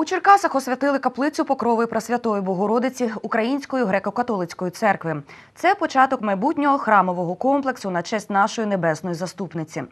У Черкасах освятили каплицю Покрови Пресвятої Богородиці Української греко-католицької церкви. Це початок майбутнього храмового комплексу на честь нашої небесної заступниці.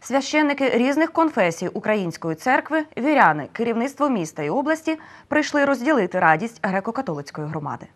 Священники різних конфесій Української церкви, віряни, керівництво міста і області прийшли розділити радість греко-католицької громади.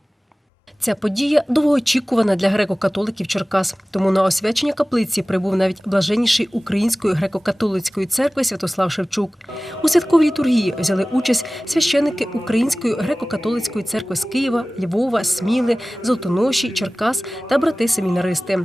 Ця подія довгоочікувана для греко-католиків Черкас. Тому на освячення каплиці прибув навіть блаженніший Української греко-католицької церкви Святослав Шевчук. У святковій літургії взяли участь священники Української греко-католицької церкви з Києва, Львова, Сміли, Золотоноші, Черкас та брати-семінаристи.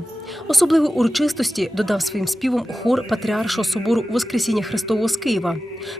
Особливої урочистості додав своїм співом хор Патріаршого собору Воскресіння Христового з Києва.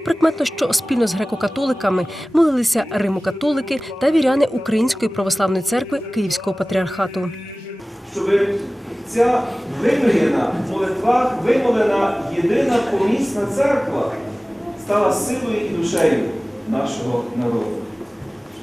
Прикметно, що спільно з греко-католиками молилися римокатолики та віряни Української православної церкви Київського патріархату. щоб ця вимріяна в молитвах вимолена єдина помісна церква стала силою і душею нашого народу.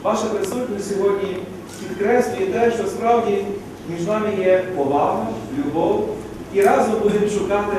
Ваша присутність сьогодні підкреслює те, що справді між нами є повага, любов, і разом будемо шукати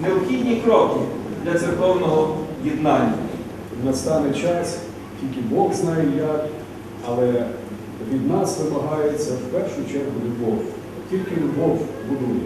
необхідні кроки для церковного єднання. Настане час, тільки Бог знає як, але від нас вимагається в першу чергу любов. Тільки любов будує.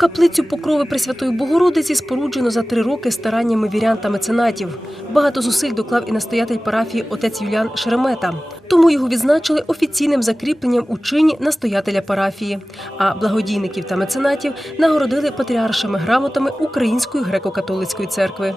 Каплицю покрови Пресвятої Богородиці споруджено за три роки стараннями вірян та меценатів. Багато зусиль доклав і настоятель парафії отець Юліан Шеремета. Тому його відзначили офіційним закріпленням у чині настоятеля парафії. А благодійників та меценатів нагородили патріаршими грамотами Української греко-католицької церкви.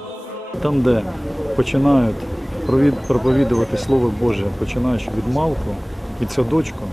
Там, де починають провід- проповідувати Слово Боже, починаючи від малку, від садочку,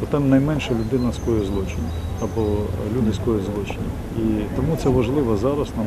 то там найменше людина скоює злочин або люди скоюють злочин. І тому це важливо зараз нам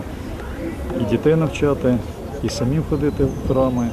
і дітей навчати, і самим ходити в храми,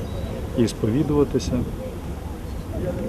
і сповідуватися.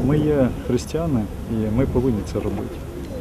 Ми є християни, і ми повинні це робити.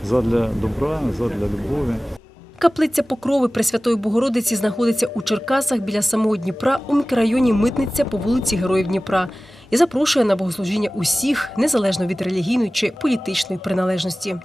Задля добра, задля любові. Каплиця Покрови Пресвятої Богородиці знаходиться у Черкасах біля самого Дніпра у мікрорайоні Митниця по вулиці Героїв Дніпра і запрошує на богослужіння усіх, незалежно від релігійної чи політичної приналежності.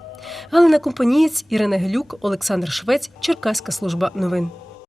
Галина Компанієць, Ірина Гелюк, Олександр Швець, Черкаська служба новин.